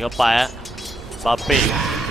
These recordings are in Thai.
เข้าไปฮะซาปี้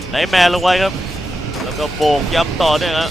ไนท์แมนลงไว้ครับ แล้วก็โบกย้ำต่อเนี่ยฮะ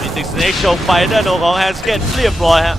มิติกสเน็กโชว์ไปด้านโนของแฮนสเกตเรียบร้อยฮะ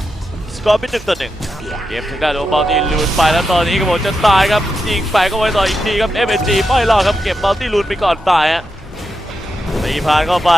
สกอร์เป็นหนึ่งต่อหนึ่งเกมทางด้านโอบาลตี้ลูนไปแล้วตอนนี้ครับผมจะตายครับยิงไปก็ไว้ต่ออีกทีครับ f อ g ไม่รอดครับเก็บบาลตี้ลูนไปก่อนตายฮะตีผ่านเข้าไป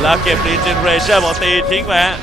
แล้วเก็บรีเจนเรชั่นของตีทิ้งไปฮะ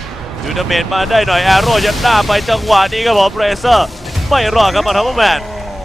ยูนาเมนมาได้หน่อยแอโร่ยัดหน้าไปจังหวะนี้ครับผมเรเซอร์ไม่รอดครับมาทัพแมน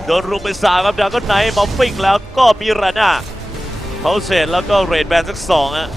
โดนรุมไปสามครับดาก็ไนท์บอมฟิงแล้วก็มีราน่าเขาเสร็จแล้วก็เรดแบนสักสองฮะ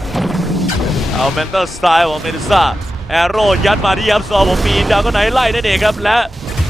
เอาเมนเตอร์สไตล์ของเมดูซ่าแอโร่ยัดมาที่ยับซอผมมีดาวก็ไหนไล่นั่นเองครับและ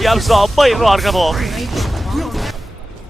ยับซอไม่รอดครับผม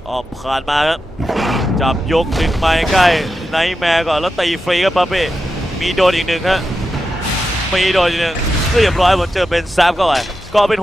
ออกผ่านมาครับจับยกดึงไม้ใกล้ไนท์แมร์ก่อนแล้วตีฟรีครับปาเป้มีโดนอีกหนึ่งฮะมีโดนอีกหนึ่งเรียบร้อยผมเจอเป็นแซฟเข้าไปก็เป็น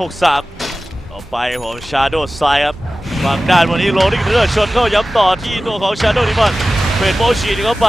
6-3ต่อไปผมชาโดว์ไซครับ ฝั่งด้านวันนี้โรลิงเลือชนเข้าย้ำต่อที่ตัวของชาโดว์นิมอนเฟรนโมชีเข้าไป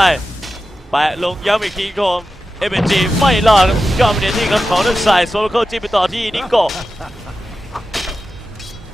แปะลงย้ำอีกทีครับเอเบจีไม่รอดครับยอมเดนที่ครับของนักสายโซโลเข้าจิ้มไปต่อที่นิโก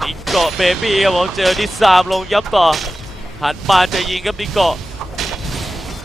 นิโกเบบี้ครับผมเจอดิสามลงย้ำต่อหันมาจะยิงครับนิโก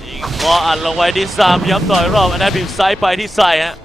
ยิงพออัดลงไว้ดิสามย้ำต่อรอบอันนั้นบีบซ้ายไปที่ใส่ฮะ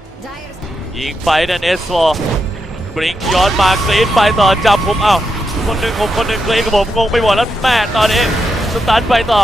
ยิงไปนั่นเอสโฟบริงย้อนมากรีดไปต่อจับผมเอ้า คนหนึ่งผมคนหนึ่งกรีดกับผมงงไปหมดแล้วแม่ตอนนี้สตันไปต่อ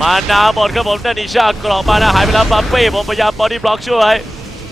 มานาหมดครับผมดานนิชากรอบมานาหายไปแล้วปัปเป้ผมพยายามบอดี้บล็อกช่วย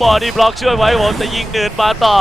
บอดี้บล็อกช่วยไว้ผมแต่ยิงเดินมาต่อ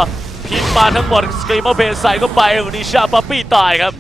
พินมาทั้งหมดสกรีมเมอร์เพนใส่เข้าไปนิชาปัปปี้ตายครับ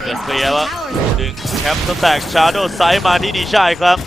เกิดเคลียร์วะดึงแคปสแต็กชาโดไซด์มาที่นิชาครั้ง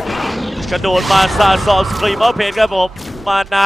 กระโดดมาซาซอมสกรีมเมอร์เพนครับผมมานา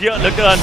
เยอะเหลือเกิน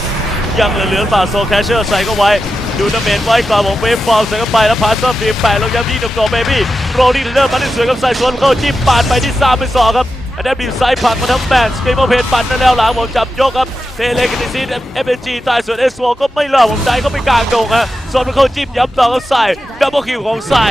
ยังเหลือๆป่าโซแคชเชอร์ใส่เข้าไว้ ดูน้ำเมนไว้ก่อนผมเวฟบอลใส่เข้าไปแล้วพาสเซอร์ทีแปะลงย้ำที่หนุ่มโตเบบี้โรดี้เดอร์มาได้สวยกับใส่สวนเข้าจิ้มปาดไปที่ซามไปสอครับอันนั้นบีบซ้ายผลักมาทั้งแมนสกรีมเพนปั่นนั่นแล้วหลังผมจับยกครับเทเลกันดิซีเอฟเอจีตายส่วนเอสโวก็ไม่รอดผมใจก็ไปกลางตรงฮะส่วนมันเข้าจิ้มย้ำต่อก็ใส่ดับเบิลคิวของใส่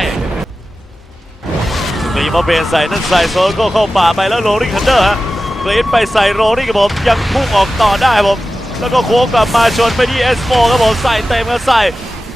สกีมเพนใส่นั่นใส่โซนก็เข้าป่าไปแล้วโรดี้คันเดอร์ฮะเกรดไปใส่โรดี้กับผมยังพุ่งออกต่อได้ผม แล้วก็โค้งกลับมาชนไปที่เอสโฟครับผมใส่เต็มกันใส่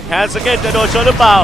แฮนสเกตจะโดนชนหรือเปล่า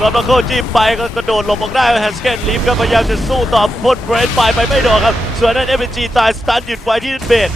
ก็มาเข้าจิ้มไปก็กระโดดหลบออกได้แฮนสเกตลีฟก็พยายามจะสู้ต่อพ่นเบรนไปไปไม่โดนครับ ส่วนนั้นเอฟจีตายสตันหยุดไว้ที่เบน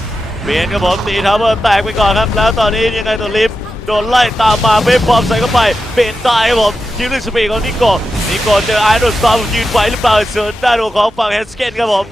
เบนครับผมตีทาวเวอร์แตกไปก่อนครับ แล้วตอนนี้ยังไงตัวลีฟโดนไล่ตามมาเวฟบอมใส่เข้าไปเบนตายครับผมยิงด้วยสปีดของนิโก้นิโก้เจอไอรอนซอมยืนไหวหรือเปล่าส่วนด้านของฝั่งแฮนสเกตครับผม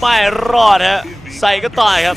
ไม่รอดฮะใส่ก็ตายครับ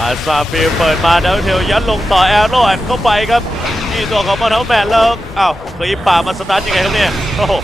อาซาฟิลเปิดมาดาวเทลยัดลงต่อแอโร่แอนเข้าไปครับที่ตัวของมาเทลแมนแล้วอ้าวคลีป่ามาสตาร์ทยังไงครับเนี่ยโอ้โห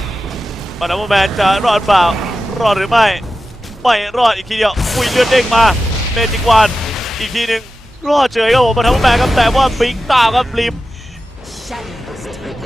มาเทลแมนจะรอดเปล่ารอดหรือไม่ไม่รอดอีกทีเดียวอุ้ยเลือดเด้งมาเมจิกวานอีกทีหนึ่งรอดเฉยครับผมมาเทลแมนครับแต่ว่าปิงตาครับริม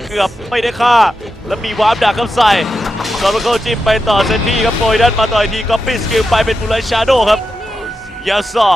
เกือบไม่ได้ฆ่า แล้วมีวาร์ปดักครับใส่ซอร์เคิลจิ้มไปต่อเซนที่ครับโปรยดันมาต่อยทีก็ปี้สกิลไปเป็นบูไลชาโดครับยาซอ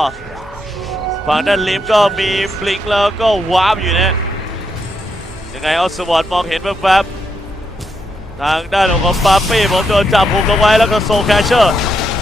ฝั่งด้านลิฟก็มีบลิงก์แล้วก็วาร์ปอยู่นะยังไงเอาสวอตมองเห็นแวบๆทางด้านของปาเป้ผมโดนจับหุมลงไว้แล้วก็โซแคชเชอร์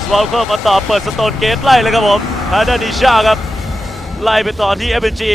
สวอลเคิลมาต่อเปิดสโตนเกตไล่เลยครับผมทางด้านดิชาครับ ไล่ไปต่อที่เอ g จี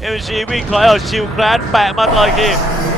เอ g จีวิ่งถอยเอาชิลแครนแปะมาต่ออีกที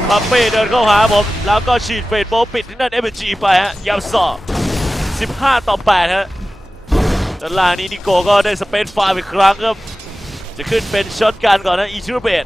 ปาเป้เดินเข้าหาผม แล้วก็ฉีดเฟดโบว์ปิดที่นั่นเอ g จีไปฮะยับสอบ15 ต่อ 8 ฮะด้านล่างนี้นิโก้ก็ได้สเปซฟาร์อีกครั้งครับ จะขึ้นเป็นช็อตการก่อนนะอีชูเบต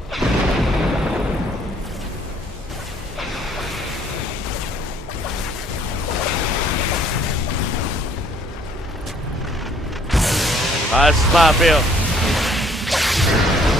มาสมาเบล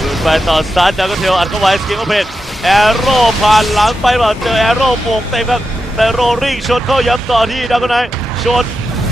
ดูไปต่อสตาร์ทจากก็เทลอัดเข้าไว้สกิลโอเพนแอโร่ผ่านหลังไปก่อนเจอแอโร่โป่งเต็มครับ แต่โรลริ่งชนเข้าย้ำต่อที่ดักไนชน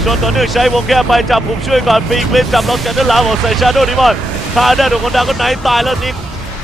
ชนต่อเนื่องใช้วงแก้ไปจับผมช่วยก่อนปีกลิฟจับล็อกจากด้านหลังของใส่ชาโดนิมอน ทางด้านของคนดังก็ไหนตายแล้วนิด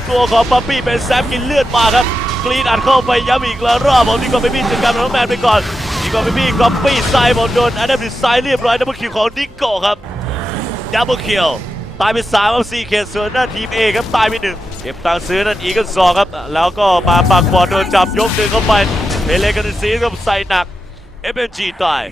ตัวของปั๊ปปี้เป็นแซมกินเลือดมาครับกรีนอัดเข้าไปย้ำอีกแล้วรอบผมนี่ก็ไม่มีจัดการน้องแมนไปก่อนนี่ก็ไม่มีก๊อปปี้ไซด์บอลโดนอันดับที่ไซด์เรียบร้อยดับเบิลคิวของนิโก้ครับดับเบิลคิวตายไป3ครับ4เขตส่วนหน้าทีม A ครับตายไปหนึ่งเก็บตังค์ซื้อนั่นอีกกันสองครับ แล้วก็มาปักบอลโดนจับยกดึงเข้าไปเทเลกันซีครับใส่หนัก FNG ตาย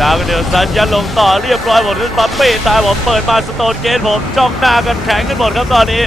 ดาวกันเดือดสัญญาลงต่อเรียบร้อยหมดขึ้นปั๊ปปี้ตายผมเปิดมาสโตนเกตผมจ้องหน้ากันแข็งกันหมดครับตอนนี้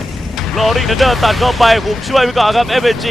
โรลิงเทนเดอร์ตัดเข้าไปหุมช่วยไปก่อนครับ f อ g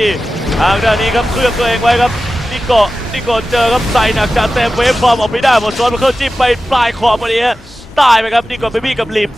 ทางด้านนี้ครับเคลื่อนตัวเองไว้ครับนิโกะนิโกะเจอครับใส่หนักจัดเต็มเวฟฟอร์มออกไม่ได้หมดโซนมาเข้าจิ้มไปปลายขอบพอดีฮะตายไปครับนิโกะเบบี้กับลิม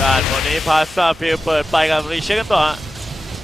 ด้านวันนี้พาซาฟิลเปิดไปกับรีเช็คกันต่อ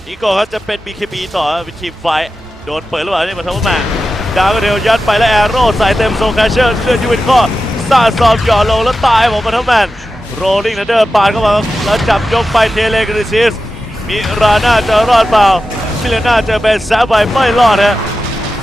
นิโกะครับจะเป็น BKB ต่อฮะเป็นทีมไฟท์โดนเปิดหรือเปล่านี่มาทำมา ดาวก็เดียวยัดไปแล้วแอโร่ใส่เต็มโซนแคชเชอร์เลือดที่วินข้อซาซอมหย่อนลงแล้วตายผมมาทั้งแมนโรลลิงเดอร์ปาดเข้ามาแล้วจับยกไปเทเลกริซิสมิราน่าจะรอดเปล่ามิเลน่าจะเป็นแซฟไปไม่รอดฮะ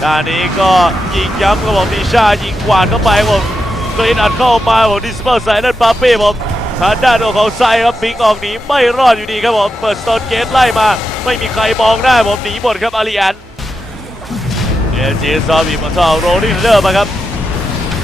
ด้านนี้ก็ยิงย้ำครับผมนิชายิงกวาดเข้าไปผมกรีนอัดเข้ามาผมดิสเปอร์ใส่นั่นปาเป้ผมทางด้านตัวของไซครับปิงออกหนีไม่รอดอยู่ดีครับผมเปิดสโตนเกตไล่มา ไม่มีใครมองได้าผมหนีหมดครับอาริอัน เอจีซอบีมาต่อโรลลิงเดอร์มาครับ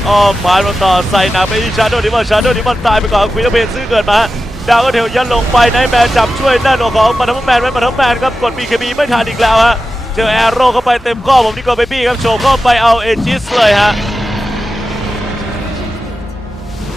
อ้อมผ่านมาต่อใส่หนักไปที่ชาโดดิมอนชาโดดิมอนตายไปก่อนควีนเพนซื้อเกิดมาดาวก็เทลยันลงไปไนท์แมนจับช่วยหน้าหนวของมาทัมแมนไว้มาทัมแมนครับกดบีเคบีไม่ทันอีกแล้วฮะเจอแอโร่เข้าไปเต็มข้อผมนี่ก็เบบี้ครับโชว์เข้าไปเอาเอจิสเลยฮะ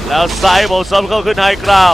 แล้วไซด์โบซัมเข้าขึ้นไฮกราว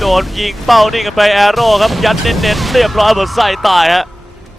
โดนยิงเป้านี่กันไปแอโร่ครับยัดเน้นๆเรียบร้อยหมดใส่ตายฮะ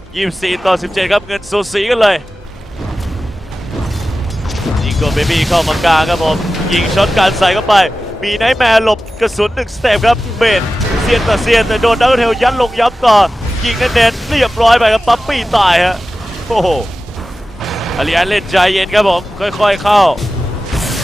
24 ต่อ 17 ครับเงินสูสีกันเลย โกเบบี้เข้ามากลางครับผม ยิงช็อตการใส่เข้าไป มีไนท์แมร์หลบกระสุนหนึ่งสเต็ปครับเบนเซียนต่อเซียนแต่โดนดักเทลยัดลงย้ำต่อยิงเน้นเรียบร้อยไปครับปั๊ปปี้ตายฮะโอ้โหอาริอันเล่นใจเย็นครับผม ค่อยๆเข้า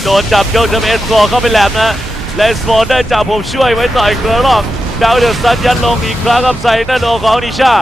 โดนจับโยกจะเป็นเอสโฟเข้าไปแหลมนะเลสโฟได้จับผมช่วยไว้ต่อยกระรอกดาวเดอร์ซันยัดลงอีกครั้งครับใส่หน้าโดของนิชา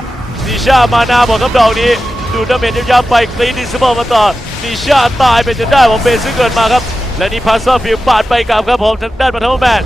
นิชามานาหมดครับดอกนี้ ดูดาเมจย้ำๆไปกรีนดิสเบอร์มาต่อ นิชาตายไปจนได้ผมเบนซึ่งเกิดมาครับ และนี่พาสเซอร์ฟิลปาดไปกลับครับผมทางด้านมาทัมแมน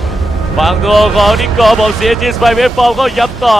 ฝั่งตัวของนิโก้ผมเสียจีสไปเวฟฟอร์มก็ย้ำต่อ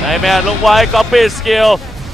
ไนแมนลงไว้ก๊อปปี้สกิล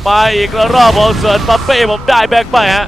มาอีกระรอบผมเสริร์ปัปเป้ผมได้แบ็กไปฮะ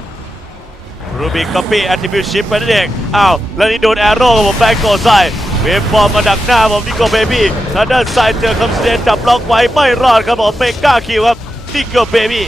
รูบิกก๊อปปี้แอตทิบิวชิปไปนั่นเองอ้าวแล้วนี่โดนแอโร่กับผมแบงโกใส่เวฟฟอร์มมาดักหน้าผมนิโกเบบี้ทางด้านซ้ายเจอคำเสนจับล็อกไว้ไม่รอดครับผมเมก้าคิวครับนิโกเบบี้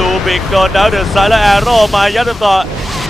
ลูบิกโดนดาวเดือดซ้ายแล้วแอโร่มายัดต่อ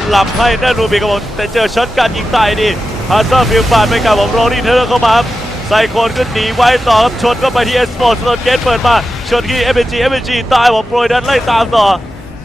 หลับให้นั่ลูบิกครับผมแต่เจอช็อตการยิงตายดีฮาร์เซอร์ฟิลปาดไปกับผมโรนี่เทเลอร์เข้ามาครับไซโคนก็หนีไว้ต่อครับชนเข้าไปที่เอสโปร์สโตนเกตเปิดมาชนที่เอเบจีเอเบจีตายผมโปรยดันไล่ตามต่อ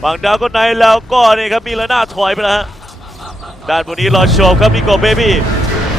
ฝั่งดาวก็ในแล้วก็นี่ครับมีละหน้าถอยไปแล้วฮะด้านบนนี้รอโชว์ครับนิโกเบบี้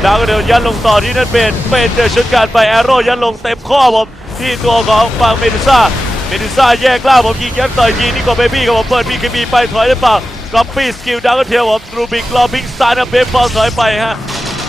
ดาวก็เดินยันลงต่อที่นั่นเป็นเป็นเจอชุดการไปแอโร่ยันลงเต็มข้อผมที่ตัวของฝั่งเมดูซ่า เมดูซ่าแยกล่างผมยิงยันต่อยยิงนิโกเบบี้กับผมเปิดบีเคบีไปถอยหรือเปล่าก๊อปปี้สกิลดาวก็เทียวผมรูบิกรอพิกซานะเบฟบอลถอยไปฮะ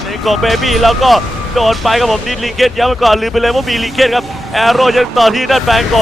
นิโกเบบี้แล้วก็โดนไปครับผมนี่ลิงเกตย้ำไปก่อนลืมไปเลยว่ามีลิงเกตครับแอโร่ยังต่อที่นั่นแพงโก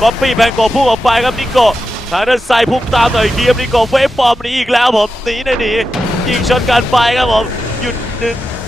ก๊อปปี้แพงโกพุ่งออกไปครับนิโกทางด้านซ้ายพุ่งตามต่ออีกทีครับนี่ก็เวฟปอมหนีอีกแล้วผมหนีได้หนียิงชนกันไปครับผมหยุด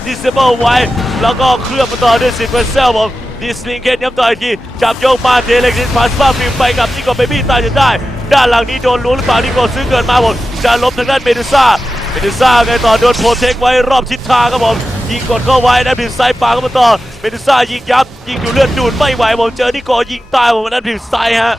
ดิสเบิลไว้แล้วก็เคลื่อนมาต่อด้วยสิบเปอร์เซ็นต์ผม ดิสลิงเกตย้ำต่ออีกทีจับโยกมาเทเล็กนิสพาสป้าฟิลไปกับนี่ก็เบบี้ตายจนได้ ด้านหลังนี้โดนล้วงหรือเปล่านี่ก็ซื้อเกินมาผมดจะล้มทางด้านเมดูซ่าเมดูซ่าไงต่อโดนโปรเทคไว้รอบชิดทางครับผมยิงกดเข้าไว้นะผิวซ้ายปาเข้ามาต่อเมดูซ่ายิงยับยิงอยู่เลือดดูดไม่ไหวผมเจอนี่ก็ยิงตายผมนั้นผิวซ้ายฮะ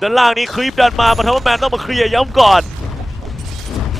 ด้านล่างนี้คลิปดันมามาทำให้แมนต้องมาเคลียร์ย้ำก่อน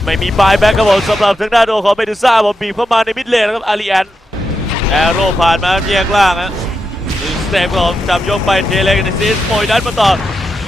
ไม่มีบายแบ็กครับผมสำหรับทางด้านโดของเมดูซ่าผมบีบเข้ามาในมิดเลนนะครับอารีแอนแอโร่ผ่านมาแยกล่างฮะหนึ่ง สเต็ปครับจับยกไปเทเลกันซิสโมยดันมาต่อ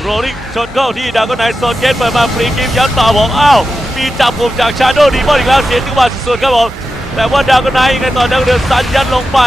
โรลิงชนเข้าที่ดาวก็ไนโซนเกตเปิดมาฟรีกิฟย้ำต่อผมอ้าวมีจับผมจากชาโดดีมอนอีกแล้วเสียจังหวะสุดๆครับผมแต่ว่าดาวก็ไนยังไงต่อดาวเดือดซันยัดลงไป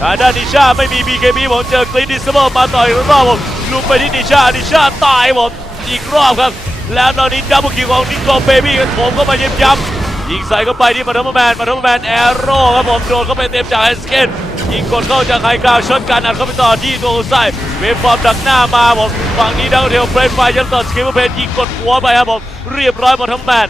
ทางด้านนิชาไม่มี BKB ผมเจอกรีดิสเบิลมาต่อยอีกรอบผมลุกไปที่นิชานิชาตายผมอีกรอบครับ แล้วตอนนี้ดับเบิลคิวของนิโกเบบี้กันผมเข้ามาเย็บย้ำ ยิงใส่เข้าไปที่มาทัมแมนมาทัมแมนแอโร่ครับผมโดนเข้าไปเต็มจากแฮสเกนยิงกดเข้าจากไฮกราวช็อตการอัดเข้าไปต่อที่ตัวอุไซเวฟฟอร์มดักหน้ามาผมฝั่งนี้ดังเทลเฟรนไฟยันต่อสกิลเพนยิงกดหัวไปครับผมเรียบร้อยมาทัมแมน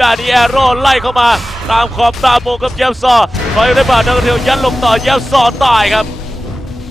ดานีแอโร่ไล่เข้ามาตามขอบตามโมกับเยบซอถอยได้บาดดังเทลยันลงต่อเยบซอตายครับ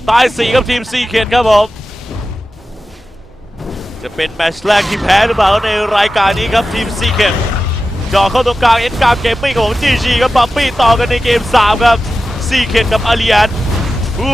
ตายสี่กับทีมซีเคนครับผมจะเป็นแมตช์แรกที่แพ้หรือเปล่าในรายการนี้ครับทีมซีเคน จอเข้าตรงกลางเอ็นการเกมมิ่งของจีจีครับปัปปี้ต่อกันในเกม 3 ครับซีเคนกับอาริยันอู้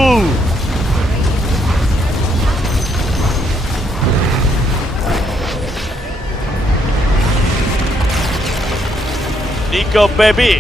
นิโกเบบี้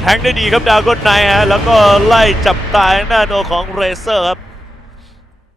แทงได้ดีครับดาวกอนไนฮะแล้วก็ไล่จับตายหน้าโนของเรเซอร์ครับ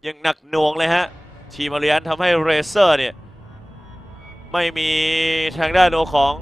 ยังหนักหน่วงเลยฮะ ทีมอาริยันทำให้เรเซอร์เนี่ย ไม่มีทางด้านโนของ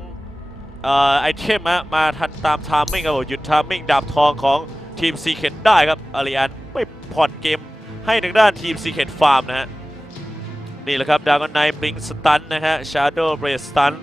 ไอเทมฮะมาทันตามทามมิ่งครับหยุดทามมิ่งดาบทองของทีมซีเ e นได้ครับอาริยันไม่ผ่อนเกมให้ทางด้านทีมซีเ e นฟาร์มนะฮะนี่แหละครับดากอนไนบลิงสตันนะฮะชาร์โดเบรสตัน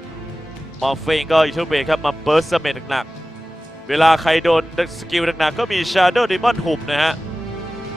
มอร์เฟงก็ยูทูบเบรครับมาเบิร์สเมนหนักๆเวลาใครโดนสกิลหนักๆก็มีชาร์โดดิมอนหุบนะฮะ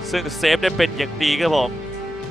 ซึ่งเซฟได้เป็นอย่างดีครับผม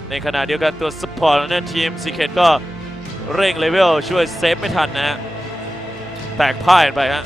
ในขณะเดียวกันตัวสปอร์ตนั้นทีมซีเคทก็ เร่งเลเวลช่วยเซฟไม่ทันนะฮะแตกพ่ายไปฮะ